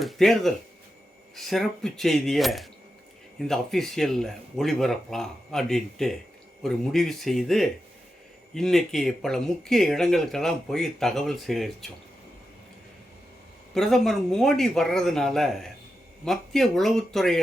ஒரு தேர்தல் சிறப்பு செய்தியை இந்த அஃபீஷியலில் ஒளிபரப்பலாம் அப்படின்ட்டு ஒரு முடிவு செய்து இன்னைக்கு பல முக்கிய இடங்களுக்கெல்லாம் போய் தகவல் சேகரித்தோம். பிரதமர் மோடி வர்றதுனால மத்திய உளவுத்துறை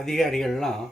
அதிகாரிகள்லாம்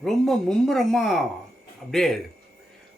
ரொம்ப மும்முரமாக அப்படியே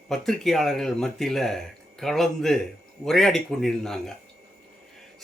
பத்திரிகையாளர்கள் மத்தியில் கலந்து உரையாடி கொண்டிருந்தாங்க.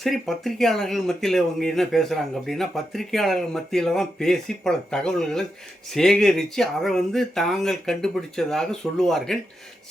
சரி பத்திரிகையாளர்கள் மத்தியில் அவங்க என்ன பேசுகிறாங்க அப்படின்னா பத்திரிகையாளர்கள் மத்தியில் தான் பேசி பல தகவல்களை சேகரித்து அதை வந்து தாங்கள் கண்டுபிடிச்சதாக சொல்லுவார்கள்.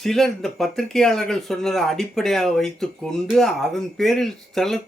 சிலர் இந்த பத்திரிகையாளர்கள் சொன்னதை அடிப்படையாக வைத்து கொண்டு அதன் பேரில் ஸ்தல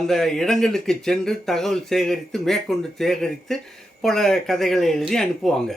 அந்த இடங்களுக்கு சென்று தகவல் சேகரித்து மேற்கொண்டு சேகரித்து பல கதைகளை எழுதி அனுப்புவாங்க.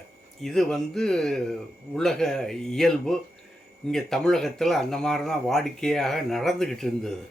இது வந்து உலக இயல்பு. இங்கே தமிழகத்தில் அந்த மாதிரி தான் வாடிக்கையாக நடந்துக்கிட்டு இருந்தது.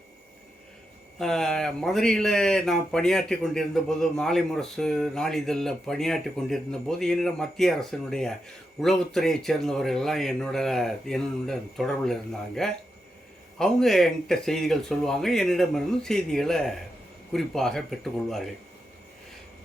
மதுரையில் நான் பணியாற்றி கொண்டிருந்த போது மாலை முரசு நாளிதழில் பணியாற்றி கொண்டிருந்த போது என்னோட மத்திய அரசினுடைய உளவுத்துறையைச் சேர்ந்தவர்கள்லாம் என்னோட என்னோட தொடர்பில் இருந்தாங்க. அவங்க என்கிட்ட செய்திகள் சொல்லுவாங்க. என்னிடமிருந்து செய்திகளை குறிப்பாக பெற்றுக்கொள்வார்கள்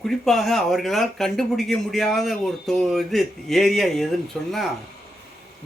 குறிப்பாக அவர்களால் கண்டுபிடிக்க முடியாத ஒரு தோ இது ஏரியா எதுன்னு சொன்னால்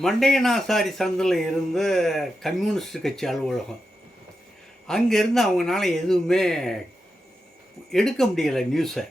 மண்டையநாசாரி சந்தில் இருந்த கம்யூனிஸ்ட் கட்சி அலுவலகம். அங்கேருந்து அவங்களால எதுவுமே எடுக்க முடியலை நியூஸை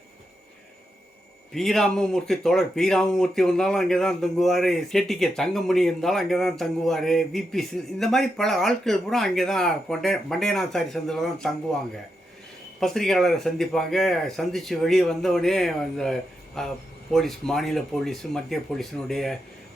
பி. ராமமூர்த்தி தோழர் பி. ராமமூர்த்தி வந்தாலும் அங்கே தான் தங்குவார் சேட்டிக்கே தங்கமணி இருந்தாலும் அங்கே தான் தங்குவார் விபிசி இந்த மாதிரி பல ஆட்கள் பூரா அங்கே தான் கொண்டே மண்டையநாசாரி சந்தில் தான் தங்குவாங்க. பத்திரிகையாளரை சந்திப்பாங்க. சந்தித்து வெளியே வந்தவொடனே அந்த போலீஸ் மாநில போலீஸ் மத்திய போலீஸினுடைய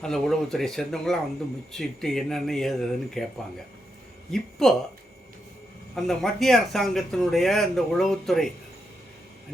அந்த உளவுத்துறை சேர்ந்தவங்களாம் வந்து முச்சிட்டு என்னென்ன ஏதுன்னு கேட்பாங்க. இப்போ அந்த மத்திய அரசாங்கத்தினுடைய அந்த உளவுத்துறை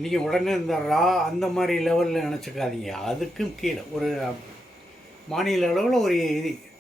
நீங்கள் உடனே இந்த ரா அந்த மாதிரி லெவலில் நினச்சிக்காதீங்க. அதுக்கும் கீழே ஒரு மாநில அளவில் ஒரு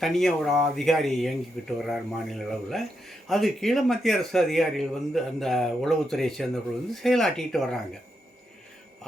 தனியாக ஒரு அதிகாரி இயங்கிக்கிட்டு வர்றார் மாநில அளவில். அது கீழே மத்திய அரசு அதிகாரிகள் வந்து அந்த உளவுத்துறையை சேர்ந்தவர்கள் வந்து செயலாட்டிக்கிட்டு வர்றாங்க.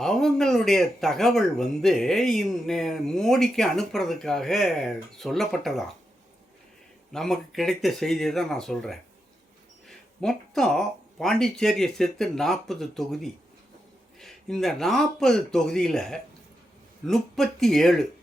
அவங்களுடைய தகவல் வந்து மோடிக்கு அனுப்புறதுக்காக சொல்லப்பட்டதாம். நமக்கு கிடைத்த செய்தியை தான் நான் சொல்கிறேன் மொத்தம் பாண்டிச்சேரியை சேர்த்து நாற்பது தொகுதி. இந்த நாற்பது தொகுதியில் முப்பத்தி ஏழு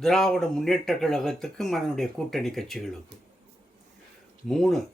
திராவிட முன்னேற்ற கழகத்துக்கும் அதனுடைய கூட்டணி கட்சிகளுக்கும் மூணு.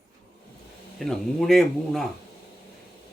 என்ன மூணே மூணா?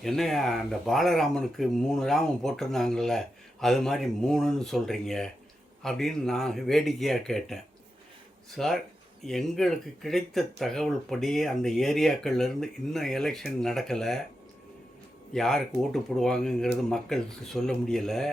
என்ன அந்த பாலராமனுக்கு மூணு ராமன் போட்டிருந்தாங்கல்ல அது மாதிரி மூணுன்னு சொல்கிறீங்க அப்படின்னு நான் வேடிக்கையாக கேட்டேன். சார் எங்களுக்கு கிடைத்த தகவல் படி அந்த ஏரியாக்கள்லேருந்து இன்னும் எலெக்ஷன் நடக்கலை. யாருக்கு ஓட்டு போடுவாங்கங்கிறது மக்களுக்கு சொல்ல முடியலை.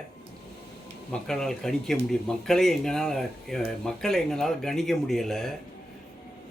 மக்களால் கணிக்க முடியும் மக்களை எங்களால் மக்களை எங்களால் கணிக்க முடியலை.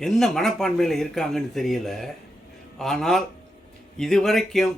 எந்த மனப்பான்மையில் இருக்காங்கன்னு தெரியல. ஆனால் இதுவரைக்கும்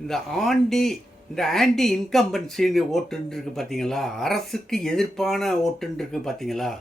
இந்த ஆண்டி இந்த ஆன்டி இன்கம்பன்சின்னு ஓட்டுன்னு இருக்குது பார்த்தீங்களா அரசுக்கு எதிர்ப்பான ஓட்டுன்னு இருக்குது பார்த்தீங்களா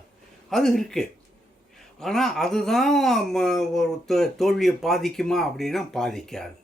அது இருக்குது ஆனால் அதுதான் ஒரு தோ- தோல்வியை பாதிக்குமா அப்படின்னா பாதிக்காது.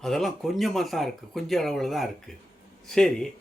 அதெல்லாம் கொஞ்சமாக தான் இருக்குது கொஞ்சம் அளவில் தான் இருக்குது சரி.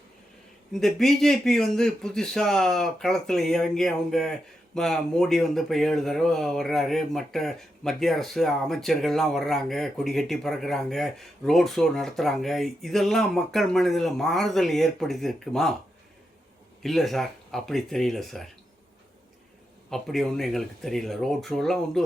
இந்த பிஜேபி வந்து புதுசாக களத்தில் இறங்கி அவங்க ம- மோடி வந்து இப்போ ஏழு தடவை வர்றாரு. மற்ற மத்திய அரசு அமைச்சர்கள்லாம் வர்றாங்க. கொடி கட்டி பறக்கிறாங்க. ரோட் ஷோ நடத்துகிறாங்க இதெல்லாம் மக்கள் மனதில் மாறுதல் ஏற்படுத்தியிருக்குமா? இல்லை சார். அப்படி தெரியல சார். அப்படி ஒன்றும் எங்களுக்கு தெரியல. ரோட் ஷோலாம் வந்து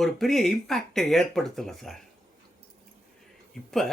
ஒரு பெரிய இம்பேக்டை ஏற்படுத்தலை சார் இப்போ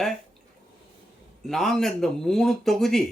நாங்கள் இந்த மூணு தொகுதி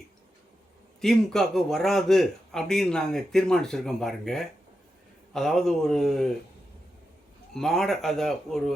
திமுகவுக்கு வராது அப்படின்னு நாங்கள் தீர்மானிச்சிருக்கோம் பாருங்கள் அதாவது ஒரு மாட அதை ஒரு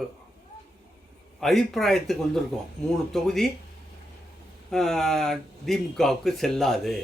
அபிப்பிராயத்துக்கு வந்திருக்கோம். மூணு தொகுதி திமுகவுக்கு செல்லாது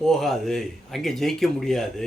போகாது அங்கே ஜெயிக்க முடியாது.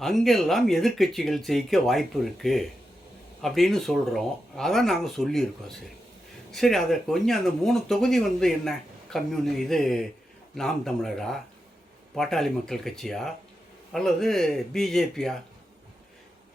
அங்கெல்லாம் எதிர்க்கட்சிகள் ஜெயிக்க வாய்ப்பு இருக்குது அப்படின்னு சொல்கிறோம் அதான் நாங்கள் சொல்லியிருக்கோம் சரி. சரி அதை கொஞ்சம் அந்த மூணு தொகுதி வந்து என்ன? கம்யூனி இது நாம் தமிழரா? பாட்டாளி மக்கள் கட்சியா? அல்லது பிஜேபியா?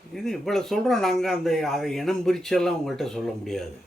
இது இவ்வளோ சொல்கிறோம் நாங்கள் அந்த அதை இனம் பிரிச்செல்லாம் உங்கள்கிட்ட சொல்ல முடியாது.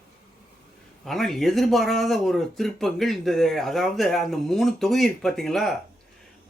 ஆனால் எதிர்பாராத ஒரு திருப்பங்கள் இந்த அதாவது அந்த மூணு தொகுதி பார்த்தீங்களா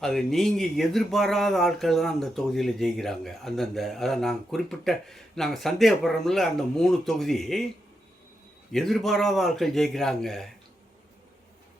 அது நீங்கள் எதிர்பாராத ஆட்கள் தான் அந்த தொகுதியில் ஜெயிக்கிறாங்க. அந்தந்த அதான் நாங்கள் குறிப்பிட்ட நாங்கள் சந்தேகப்படுறோம்ல அந்த மூணு தொகுதி எதிர்பாராத ஆட்கள் ஜெயிக்கிறாங்க.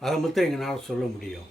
அதை மட்டும் எங்களால் சொல்ல முடியும்.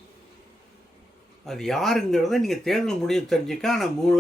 அது யாருங்கிறத நீங்கள் தேர்தல் முடிவு தெரிஞ்சுக்க ஆனால் மூணு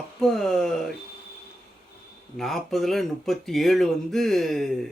அப்போ நாற்பதில் முப்பத்தி ஏழு வந்து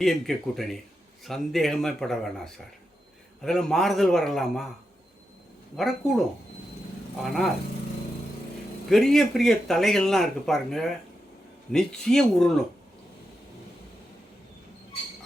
டிஎம்கே கூட்டணி. சந்தேகமே பட வேணாம் சார். அதில் மாறுதல் வரலாமா? வரக்கூடும். ஆனால் பெரிய பெரிய தலைகள்லாம் இருக்குது பாருங்க நிச்சயம் உருளும்.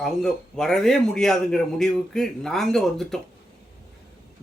அவங்க வரவே முடியாதுங்கிற முடிவுக்கு நாங்கள் வந்துட்டோம்.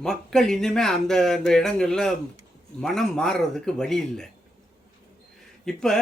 மக்கள் இனிமேல் அந்த அந்த இடங்களில் மனம் மாறுறதுக்கு வழி இல்லை. இப்போ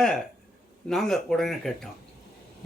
நாங்கள் உடனே கேட்டோம்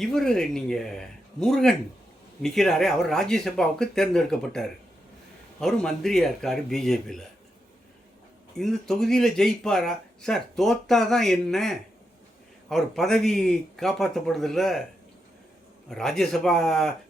இவர் நீங்கள் முருகன் நிற்கிறாரே அவர் ராஜ்யசபாவுக்கு தேர்ந்தெடுக்கப்பட்டார். அவர் மந்திரியாக இருக்கார் பிஜேபியில். இந்த தொகுதியில் ஜெயிப்பாரா? சார் தோத்தா தான் என்ன? அவர் பதவி காப்பாற்றப்படுதில்ல ராஜ்யசபா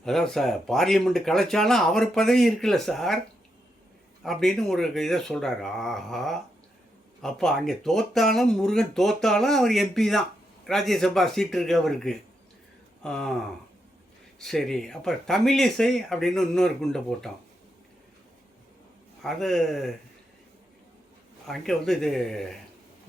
அதாவது ச பார்லிமெண்ட்டு கலைச்சாலும் அவர் பதவி இருக்குல்ல சார்? அப்படின்னு ஒரு இதை சொல்கிறாரு ஆஹா. அப்போ அங்கே தோத்தாலும் முருகன் தோத்தாலும் அவர் எம்பி தான். ராஜ்யசபா சீட் இருக்கு அவருக்கு. ஆ. சரி அப்போ தமிழிசை அப்படின்னு இன்னொரு குண்டை போட்டோம் அது அங்கே வந்து இது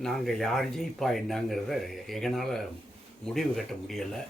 நாங்கள் யார் ஜெயிப்பா என்னங்கிறத எங்களால் முடிவு கட்ட முடியலை.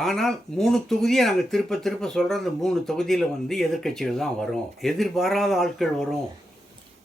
ஆனால் மூணு தொகுதியை நாங்கள் திருப்ப திருப்ப சொல்கிற அந்த மூணு தொகுதியில் வந்து எதிர்க்கட்சிகள் தான் வரும். எதிர்பாராத ஆட்கள் வரும்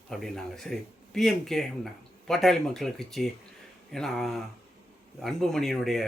அப்படின்னாங்க. சரி பிஎம்கே பாட்டாளி மக்கள் கட்சி. ஏன்னா அன்புமணியினுடைய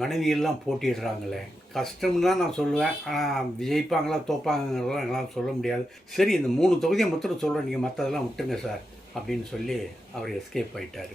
மனைவியெல்லாம் போட்டிடுறாங்களே கஷ்டம்னு தான் நான் சொல்லுவேன். ஆனால் ஜெயிப்பாங்களா தோப்பாங்கிறதெல்லாம் எங்களால் சொல்ல முடியாது. சரி இந்த மூணு தொகுதியை மொத்தம் சொல்கிறேன் நீங்கள் மற்றதெல்லாம் விட்டுங்க சார் அப்படின்னு சொல்லி அவர் எஸ்கேப் ஆயிட்டார்.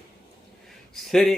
சரி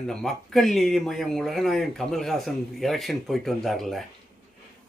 இந்த மக்கள் நீதி மையம் உலகநாயகன் கமல்ஹாசன் எலெக்ஷன் போயிட்டு வந்தார்ல.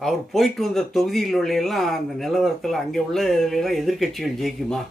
அவர் போயிட்டு வந்த தொகுதியில் உள்ள எல்லாம் அந்த நிலவரத்தில் அங்கே உள்ள எல்லாம் எதிர்க்கட்சிகள் ஜெயிக்குமா?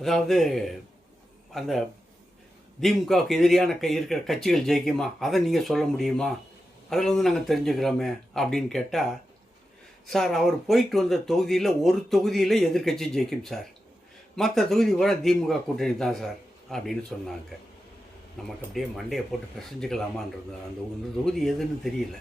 அதாவது அந்த திமுகவுக்கு எதிரியான க இருக்கிற கட்சிகள் ஜெயிக்குமா? அதை நீங்கள் சொல்ல முடியுமா? அதில் வந்து நாங்கள் தெரிஞ்சுக்கிறோமே அப்படின்னு கேட்டால் சார் அவர் போயிட்டு வந்த தொகுதியில் ஒரு தொகுதியில் எதிர்கட்சி ஜெயிக்கும் சார். மற்ற தொகுதி வர திமுக கூட்டணி தான் சார் அப்படின்னு சொன்னாங்க. நமக்கு அப்படியே மண்டையை போட்டு பிசைஞ்சுக்கலாமான்றது அந்த இந்த தொகுதி எதுன்னு தெரியல.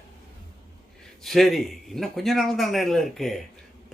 சரி இன்னும் கொஞ்ச நாள் தான் நேரில் இருக்கு.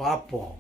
பார்ப்போம்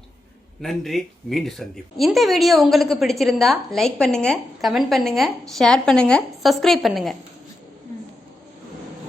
நன்றி. மீண்டும் சந்திப்போம். இந்த வீடியோ உங்களுக்கு பிடிச்சிருந்தா லைக் பண்ணுங்க கமெண்ட் பண்ணுங்க ஷேர் பண்ணுங்க சப்ஸ்கிரைப் பண்ணுங்க.